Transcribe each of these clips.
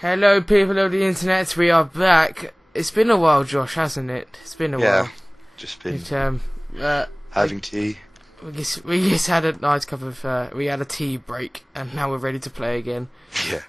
Hello, people of the internet. We are back. It's been a while, Josh, hasn't it? It's been a Yeah. while. Just been It, um, uh, having tea. we just, we just had a nice cup of. Uh, we had a tea break, and now we're ready to play again. Yeah.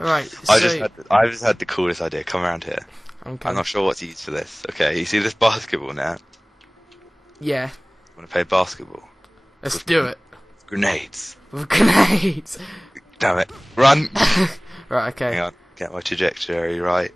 Right. I so, just had the, I just had the coolest idea. Come around here. okay. I'm not sure what to use for this. Okay, you see this basketball now? Yeah, Want to play basketball? let's do it Grenades. with grenades. Damn it. Run. right. Okay. Hang on. Get my trajectory right.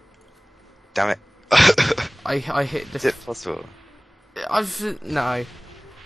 Damn it. I I hit is it possible? I've no.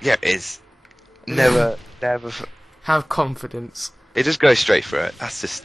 Yeah, it is. Never, never. Have confidence. It just goes straight for it. That's just.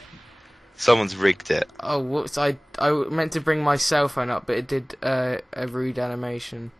Someone's rigged it. Oh, whoops! I I meant to bring my cell phone up, but it did uh, a rude animation.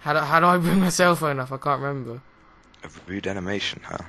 How do, how do I bring my cell phone up? I can't remember. A rude animation, huh?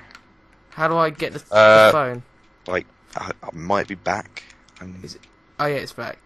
How do I get the, Uh, the phone? Like, I, I might be back. Um, Is it- Oh yeah, it's back.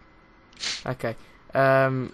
Okay. Um,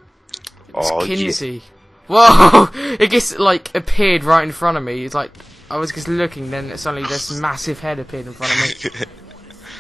it's Oh, yeah. Kinzie. Whoa! It just like appeared right in front of me. It's like I was just looking, then suddenly this massive head appeared in front of me.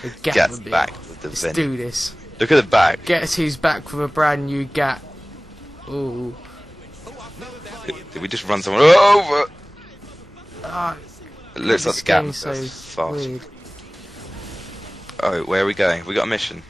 The gap Gets back with the Let's vent. do this. Look at the back. Guess who's back with a brand new gap? Ooh. Did we just run someone over? Ah, It looks like the gap so fast. weird. Oh, where are we going? We got a mission.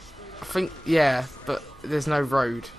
I think yeah, but there's no road.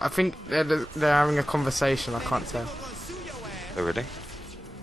I think they're they're having a conversation. I can't tell. Oh, really?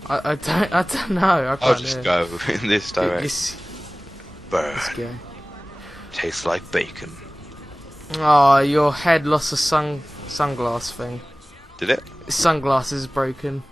I, I don't I don't know. I I'll can't just hear. go in this direction. Let's, Burn. let's go. Tastes like bacon. Oh, your head lost a sun sunglass thing. Did it? Sunglasses is broken.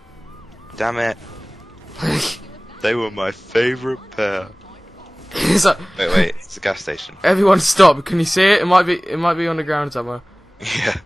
Damn it. They were my favourite pair. it's like, Wait, wait. It's a gas station. everyone stop. Can you see it? It might be it might be on the ground somewhere. Yeah.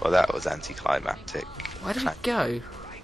Well, that was anticlimactic. Where did it go?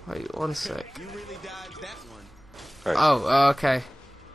Wait, one sec. Right. Oh, uh, okay.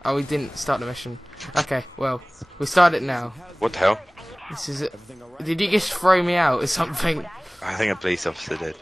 Oh, we didn't start the mission. Okay, well, we start it now. What the hell? This is it. Did you just throw me out or something? I think a police officer did.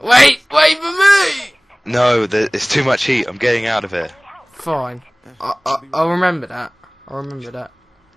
Wait, wait for me! No, there, it's too much heat. I'm getting out of here. Fine. I, I, I'll remember that. I'll remember that.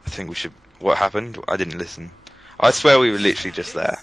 I think we should. What happened? I didn't listen. I swear we were literally just there.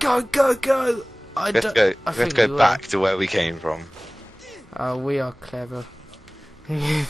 Go, go, go! I We have to go. I We have to go we back to where we came from. Oh, we are clever. oh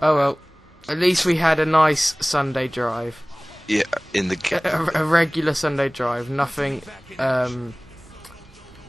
well. At least we had a nice Sunday drive. Yeah, in the A, a- a regular Sunday drive. Nothing, um.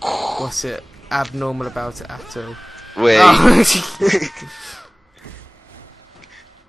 What's it? Abnormal about it at all. Wait, Oh.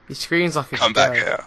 He screams like a come back here.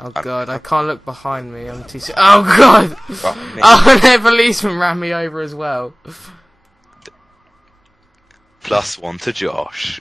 Oh god, I can't look behind me. I'm too. Oh god! Oh. Oh, and a policeman ran me over as well. Plus one to Josh.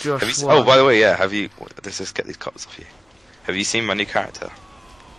Josh, you? Oh, by the way, yeah. Have you? Let's just get these cops off you. Have you seen my new character?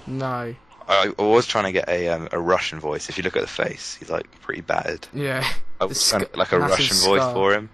no. I, I was trying to get a um, a Russian voice. If you look at the face, he's like pretty battered. Yeah. I was trying to- like a Russian voice for him,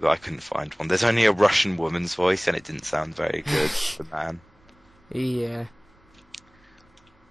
but I couldn't find one. There's only a Russian woman's voice, and it didn't sound very good. the man. Yeah.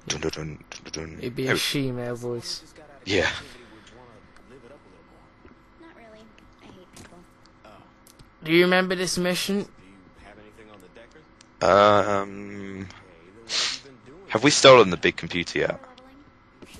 Dun, dun, dun, dun, dun. It'd be Oh, a she-male voice. yeah. Not really. I hate people. Do you remember this mission? Um. Have we stolen the big computer yet?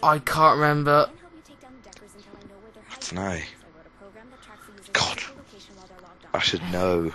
I can't remember. I can help you take down the Deckers until I know where they're I hiding. don't know. I wrote a program that tracks the user's God. actual location while they're logged on. I should know.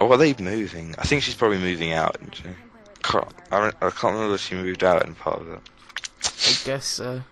Oh, are they moving? I think she's probably moving out, isn't she? Can't, I, I can't remember if she moved out in part of it. I guess so.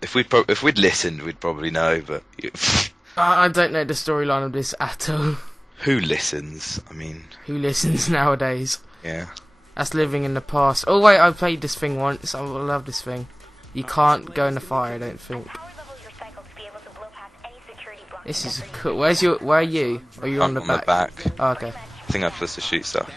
If we'd pro- if we'd listened, we'd probably know. But I, I don't know the storyline of this at all. who listens? I mean, Who listens nowadays? yeah. That's living in the past. Oh wait, I played this thing once. I love this thing. You can't go in the fire. I don't think. Power levels recycled to be able to blow past any security block. This is cool. Where's your? Where are you? Are you on I'm the on back? the back. Oh, okay. I think I'm supposed to shoot stuff.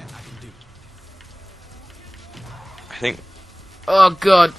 I think Oh god.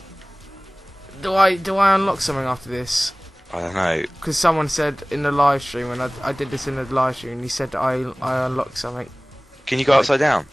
Do I do I unlock something after this? I don't know. Because someone said in the live stream when I, I did this in the live stream, he said that I I unlocked something. Can you go upside down?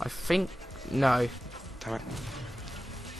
I think no. Damn it!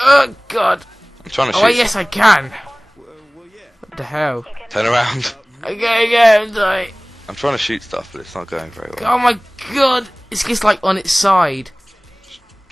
Oh god. I'm trying to Oh shoot. wait, yes I can. What the hell? Turn around. Okay, okay, I'm sorry. I'm trying to shoot stuff, but it's not going very well. Oh my god! It's just like on its side.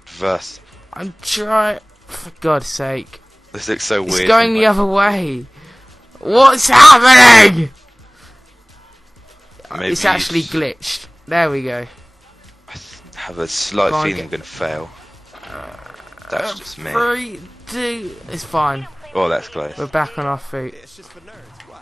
Reverse. I'm trying. For God's sake. This looks so It's weird. It's going the like- other way. What's happening? Maybe it's actually glitched. There we go. I have a slight Can't feeling I'm going to fail. Uh, that's uh, just me. Three, two. It's fine. Oh, that's close. We're back on our feet.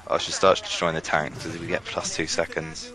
I should start destroying the tanks as we get plus two seconds.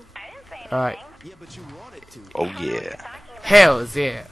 Alright. Oh yeah. Hells yeah.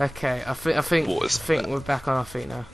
Okay, I think I think I think that? we're back on our feet now.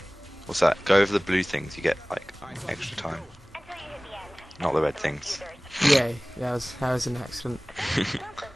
What's that? Go over the blue things. You get like extra time, Until you hit the end. not the red things. Yeah, that was that was an accident.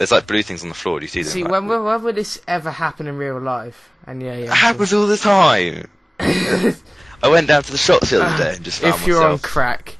There's like blue things on the floor. Do you see them? See, Like, when, when when would this ever happen in real life? And yeah, yeah. it happens all the time. I went down to the shops the other ah, day and just found if you're on myself. crack,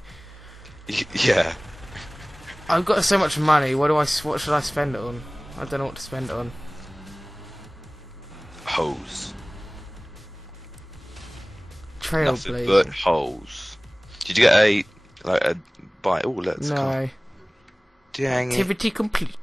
yeah. I've got so much money. What do I? s- What should I spend it on? I don't know what to spend it on. Holes. Nothing Trailblazer. but holes. Did you get a like a bite? Oh, let's go. No. Dang it. Activity complete.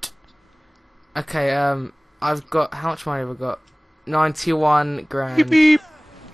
Okay, um, I've got how much money have I got? Ninety-one grand. Beep.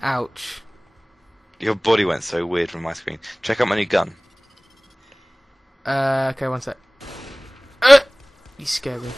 Ouch. Your body went so weird from my screen. Check out my new gun. Uh, okay, one sec. Uh, you scared me.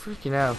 Freaking hell.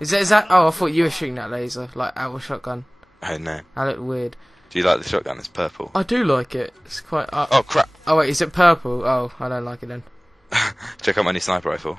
Is that, is that? Oh, I thought you were shooting that laser, like out of a shotgun. Oh no. That looked weird. Do you like the shotgun? It's purple. I do like it. It's quite. Uh, Oh crap! oh wait, is it purple? Oh, I don't like it then. Check out my new sniper rifle.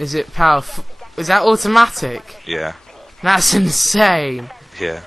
Is it powerful? Is that automatic? Yeah, That's insane. yeah.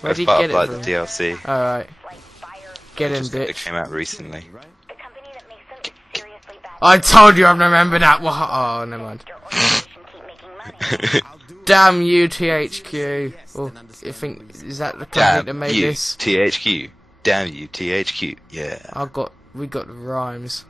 Where That's did you part get of like it from? the DLC. Alright, Like fire. get in, Just- It came out recently. The company that makes them is seriously bad. I told you I've remembered that. What? Oh, never mind. Your organization keep making money. Damn you, THQ. Oh, I think is that the company that Damn made you, this? THQ. Damn you, THQ. Yeah. I got. We got the rhymes.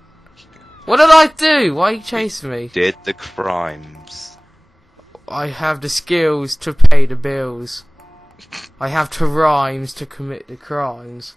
What did I do? Why are you chasing me? Did the crimes. I have the skills to pay the bills. I have the rhymes to commit the crimes.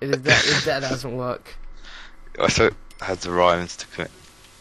If that, if that doesn't work, I thought I had the rhymes to commit.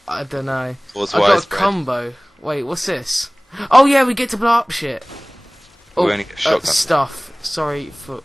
I don't know. What's I got a widespread? combo. Wait, what's this? Oh yeah, we get to blow up shit. We Oh, only get uh, stuff. Sorry for.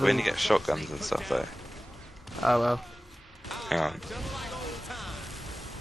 We only get shotguns and stuff though. Oh well. Hang on.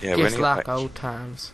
Yeah, Just like old times.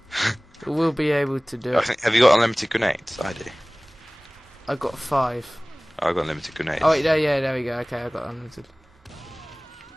we'll be able to do think, have you got unlimited grenades? I do. I got five. Oh, I got unlimited grenades. Oh wait, yeah, there we go. Okay, I got unlimited.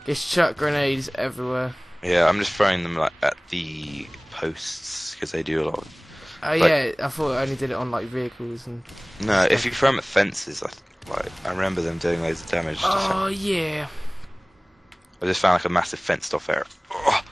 Just chuck grenades everywhere. Yeah, I'm just throwing them like at the posts because they do a lot. Of... Oh Like- yeah, I thought I only did it on like vehicles and. No, if you throw them at fences, I like I remember them doing loads of damage. Oh yeah. I just found like a massive fenced off area. Oh,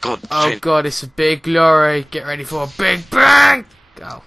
God. Oh shit. god, it's a big glory. Get ready for a big bang. Go.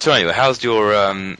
So anyway, how's your um?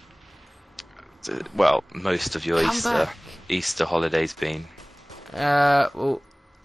Well, most of your Come Easter back. Easter holidays been. Uh, well,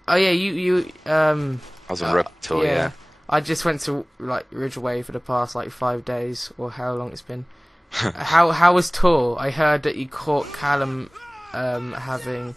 oh yeah, you you um. I was on uh, rugby tour, yeah. I just went to like Ridgeway for the past like five days or how long it's been. how how was tour? I heard that you caught Callum um having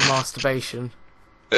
masturbation.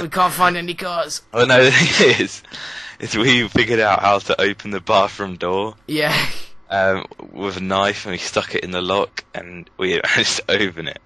We can't find any cars. oh no, the thing is, is we figured out how to open the bathroom door Yeah. um, with a knife, and we stuck it in the lock, and we managed to open it.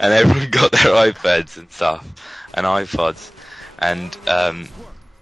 And everyone got their iPads and stuff, and iPods, and um,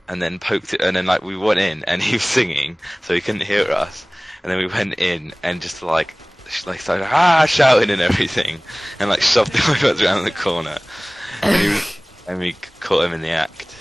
and then poked it, and then like we went in, and he was singing, so he couldn't hear us, and then we went in and just like. Like started ah shouting and everything, and like shoved the iPads around the corner, and, was, and we caught him in the act.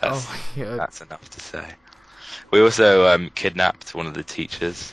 That's, oh that's enough to say. We also um, kidnapped one of the teachers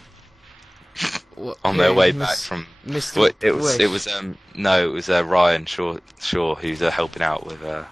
What- on their yeah, way back from. Mr. Well, it was Wish. it was um no it was uh, Ryan Shaw Shaw who's uh, helping out with uh,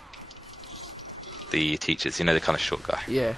the teachers. You know the kind of short guy. Yeah.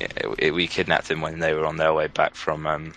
Yeah, it, it- we kidnapped him when they were on their way back from um.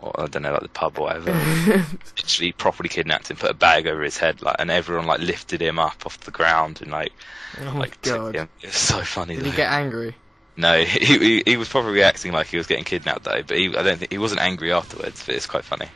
Or, I don't know, like the pub or whatever. Literally, properly kidnapped him, put a bag over his head, like, and everyone like lifted him up off the ground and like, oh like took god. him. It was so funny. Did he get angry? No, he, he he was probably acting like he was getting kidnapped though, but he I don't think he wasn't angry afterwards. But it's quite funny.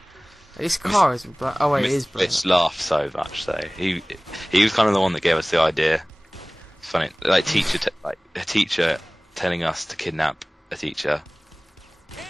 His car isn't black. Oh wait, it is Mr. black. Bitch laughed so much though. He he was kind of the one that gave us the idea. It's funny, like teacher, t- like a teacher telling us to kidnap a teacher.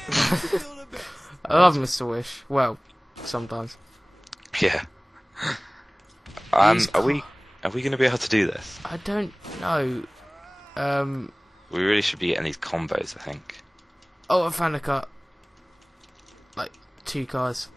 I love Mr. Wish. Well, sometimes. Yeah. Um, He's are we are we going to be able to do this? I don't know. Um. We really should be getting these combos. I think. Oh, I found a car. Like two cars.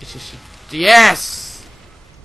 It's just yes.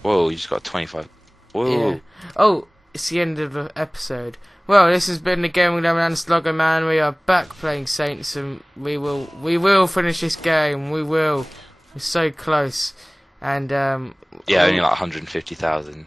Whoa, you just got twenty five. Whoa. Yeah. Oh, it's the end of the episode. Well, this has been the Gaming Lemon and Slogoman. We are back playing Saints, and we will we will finish this game. We will. We're so close, and um. Yeah, only like one hundred fifty thousand.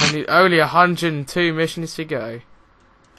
only only 102 missions to go.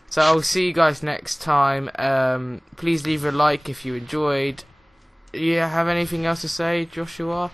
So I'll see you guys next time. Um, please leave a like if you enjoyed. You have anything else to say, Joshua?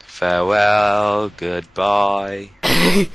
Farewell, goodbye.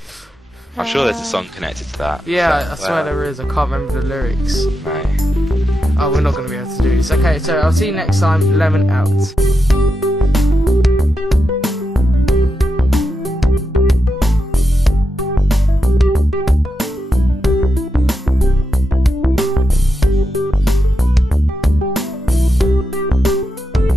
I'm sure there's a song connected to that. Yeah, I swear Farewell. there is. I can't remember the lyrics. No. Oh, we're not going to be able to do this. Okay, so I'll see you next time. Lemon out.